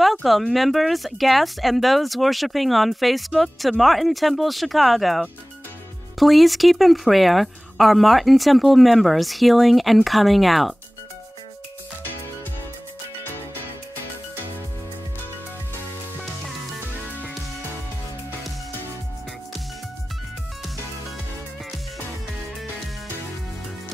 Welcome, members, guests, and those worshiping on Facebook to Martin Temple Chicago. Please keep in prayer our Martin Temple members healing and coming out.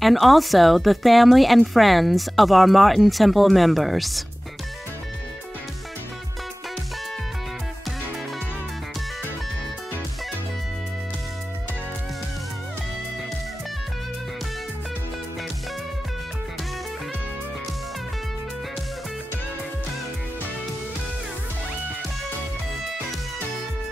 And also the family and friends of our Martin Temple members.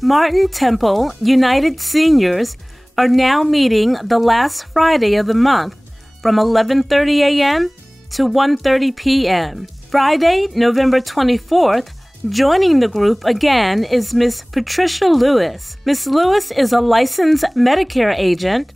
Martin Temple United Seniors are now meeting the last Friday of the month from 11:30 a.m. to 1:30 p.m. Friday, November 24th, joining the group again is Miss Patricia Lewis. Miss Lewis is a licensed Medicare agent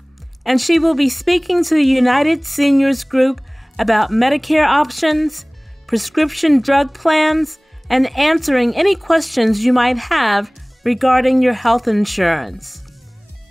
and she will be speaking to the United Seniors Group about Medicare options, prescription drug plans, and answering any questions you might have regarding your health insurance.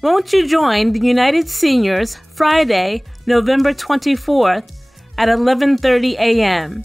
Won't you join the United Seniors Friday, November 24th at 11:30 a.m.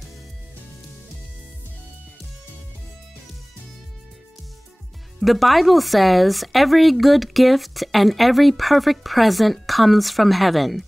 The Bible says every good gift and every perfect present comes from heaven.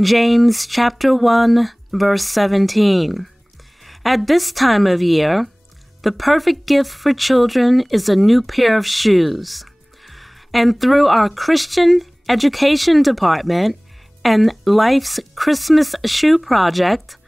James chapter 1 verse 17. At this time of year, the perfect gift for children is a new pair of shoes and through our Christian Education Department and Life's Christmas Shoe Project,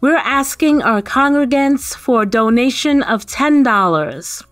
we're asking our congregants for a donation of $10.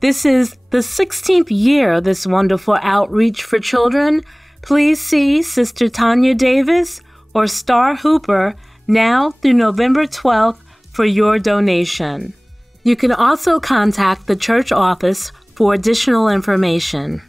This is the 16th year of this wonderful outreach for children. Please see Sister Tanya Davis or Star Hooper now through November 12th for your donation. You can also contact the church office for additional information.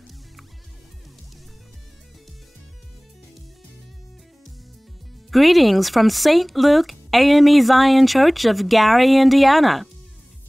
Greetings from St. Luke AME Zion Church of Gary, Indiana.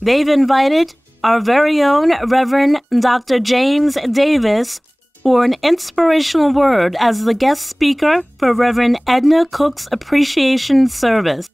They've invited our very own Reverend Dr. James Davis for an inspirational word as the guest speaker for Reverend Edna Cook's Appreciation Service.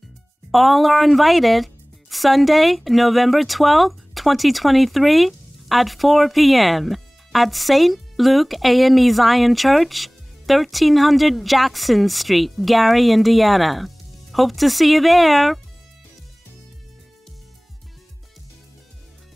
All are invited Sunday, November 12, 2023 at 4 p.m. at St. Luke AME Zion Church, 1300 Jackson Street, Gary, Indiana. Hope to see you there.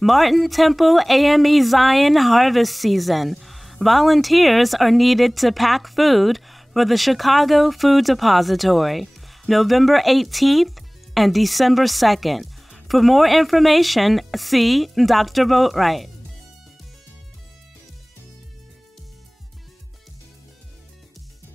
Martin Temple AME Zion Harvest Season. Volunteers are needed to pack food for the Chicago Food Depository, November 18th and December 2nd. For more information, see Dr. Boatwright.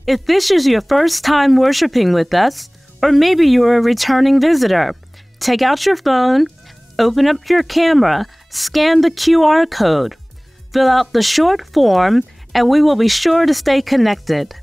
If this is your first time worshiping with us, or maybe you're a returning visitor, take out your phone, open up your camera, scan the QR code, fill out the short form, and we will be sure to stay connected.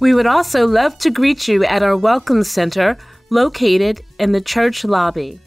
We would also love to greet you at our Welcome Center located in the church lobby.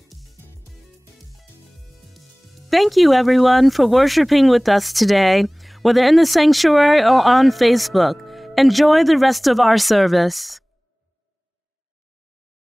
Thank you, everyone, for worshiping with us today, whether in the sanctuary or on Facebook. Enjoy the rest of our service.